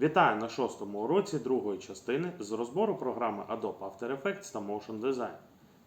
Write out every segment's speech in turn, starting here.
Вітаю на шостому уроці другої частини з розбору програми Adobe After Effects та Motion Design.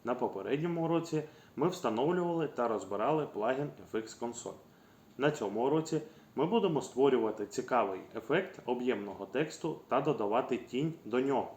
На попередньому уроці ми встановлювали та розбирали плагін FX Console. На цьому уроці ми будемо створювати цікавий ефект об'ємного тексту та додавати тінь до нього.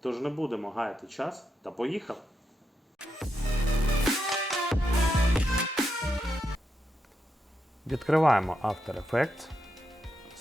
Тож не будемо гаяти час та поїхали! Відкриваємо After Effects.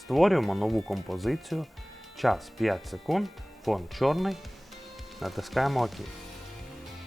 Створюємо нову композицію. Час 5 секунд, фон чорний. Натискаємо ОК.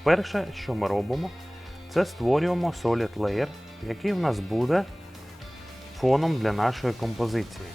Перше, що ми робимо, це створюємо Solid Layer, який в нас буде фоном для нашої композиції.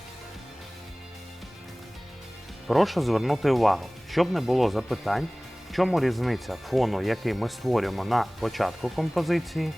Прошу звернути увагу, щоб не було запитань, в чому різниця фону, який ми створюємо на початку композиції,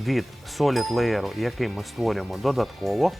від Solid Layer, який ми створюємо додатково.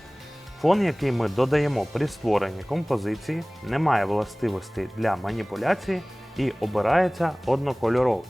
Фон, який ми додаємо при створенні композиції, не має властивостей для маніпуляції і обирається однокольоровий.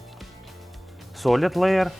Solid Layer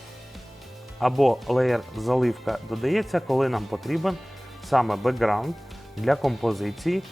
або Layer заливка додається, коли нам потрібен саме бекграунд для композиції,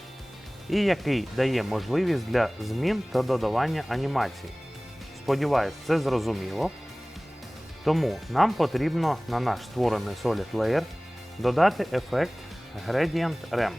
і який дає можливість для змін та додавання анімацій. Сподіваюсь, це зрозуміло. Тому нам потрібно на наш створений Solid Layer додати ефект Gradient Ramp.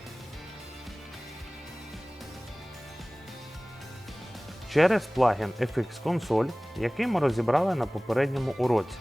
Через плагін FX Console, який ми розібрали на попередньому уроці.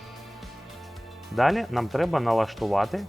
Далі нам треба налаштувати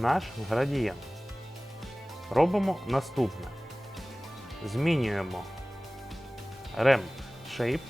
наш градієнт. Робимо наступне. Змінюємо Ramp Shape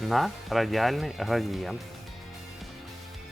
на радіальний градієнт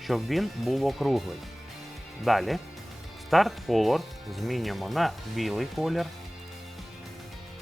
щоб він був округлий. Далі Start Color змінюємо на білий колір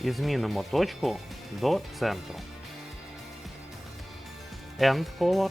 і змінимо точку до центру. End Color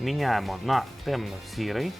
міняємо на темно-сірий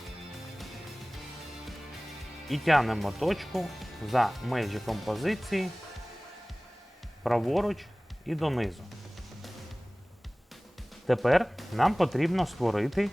і тянемо точку за межі композиції праворуч і донизу. Тепер нам потрібно створити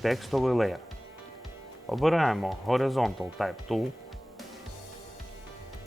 текстовий леєр. Обираємо Horizontal Type Tool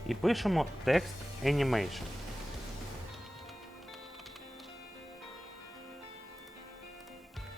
і пишемо текст Animation.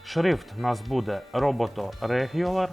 Шрифт у нас буде Roboto Regular.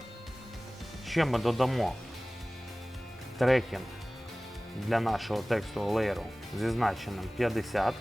Ще ми додамо трекінг для нашого текстового леєру зі значенням 50.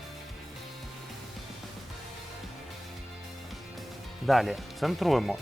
Далі центруємо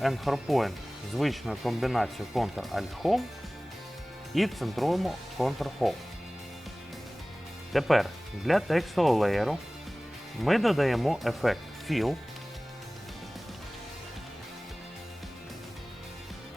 Point звичною комбінацією Ctrl-Alt-Home і центруємо Ctrl-Home. Тепер для текстового леєру ми додаємо ефект Fill.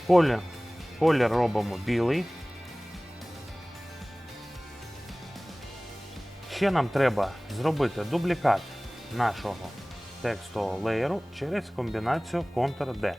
Колір, колір робимо білий. Ще нам треба зробити дублікат нашого текстового леєру через комбінацію Ctrl-D.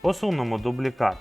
Посунемо дублікат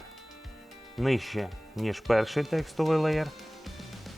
нижче, ніж перший текстовий леєр,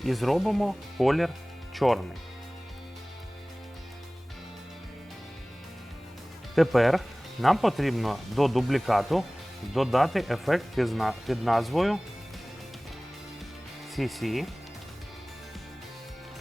і зробимо колір чорний. Тепер нам потрібно до дублікату додати ефект під назвою CC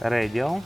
Radial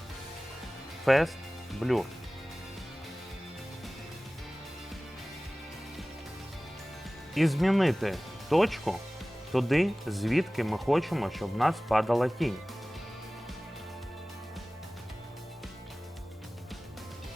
Fast Blur. І змінити точку туди, звідки ми хочемо, щоб в нас падала тінь.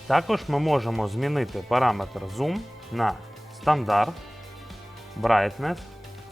Також ми можемо змінити параметр Zoom на стандарт, Brightness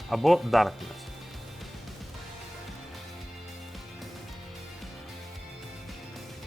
або Darkness.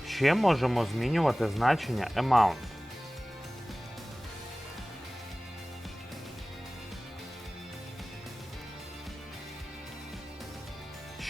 Ще можемо змінювати значення Amount.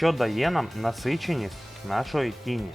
Що дає нам насиченість нашої тіні.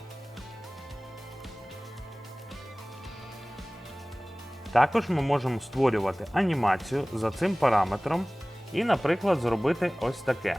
Також ми можемо створювати анімацію за цим параметром і, наприклад, зробити ось таке.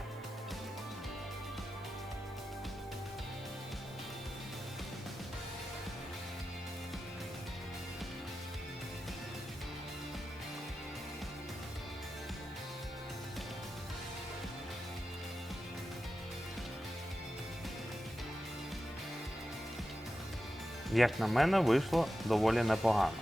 Як на мене, вийшло доволі непогано.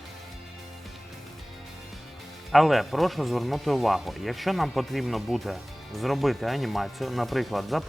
Але прошу звернути увагу, якщо нам потрібно буде зробити анімацію, наприклад, за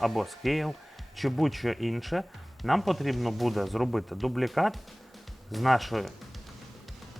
або Scale чи будь-що інше, нам потрібно буде зробити дублікат з нашою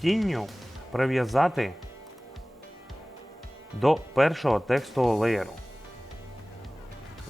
тінню, прив'язати до першого текстового леєру.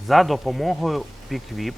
За допомогою PickWhip.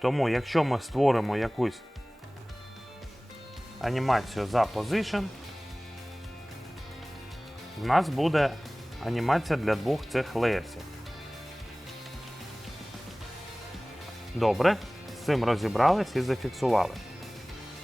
Тому, якщо ми створимо якусь анімацію за Position, в нас буде анімація для двох цих леєрсів. Добре, з цим розібрались і зафіксували.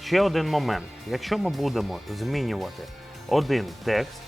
Ще один момент. Якщо ми будемо змінювати один текст,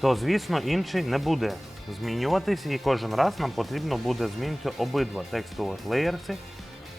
то звісно інший не буде змінюватись, і кожен раз нам потрібно буде змінити обидва текстових леєрси.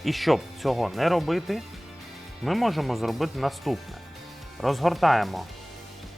І щоб цього не робити, ми можемо зробити наступне. Розгортаємо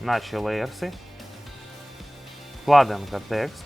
наші леєрси, вкладинка текст.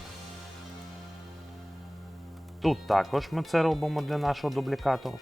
Тут також ми це робимо для нашого дублікату.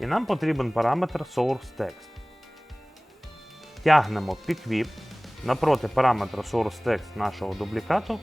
І нам потрібен параметр Source Text. Тягнемо PickWhip напроти параметру Source Text нашого дублікату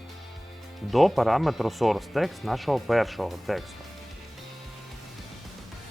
до параметру Source Text нашого першого тексту.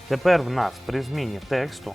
Тепер в нас при зміні тексту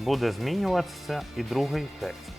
буде змінюватися і другий текст,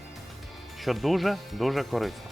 що дуже-дуже корисно.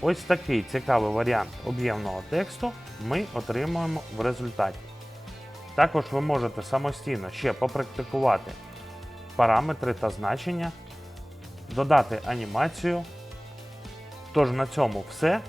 Ось такий цікавий варіант об'ємного тексту ми отримуємо в результаті. Також ви можете самостійно ще попрактикувати параметри та значення, додати анімацію. Тож на цьому все.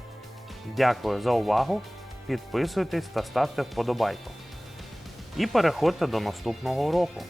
Дякую за увагу. Підписуйтесь та ставте вподобайку. І переходьте до наступного уроку.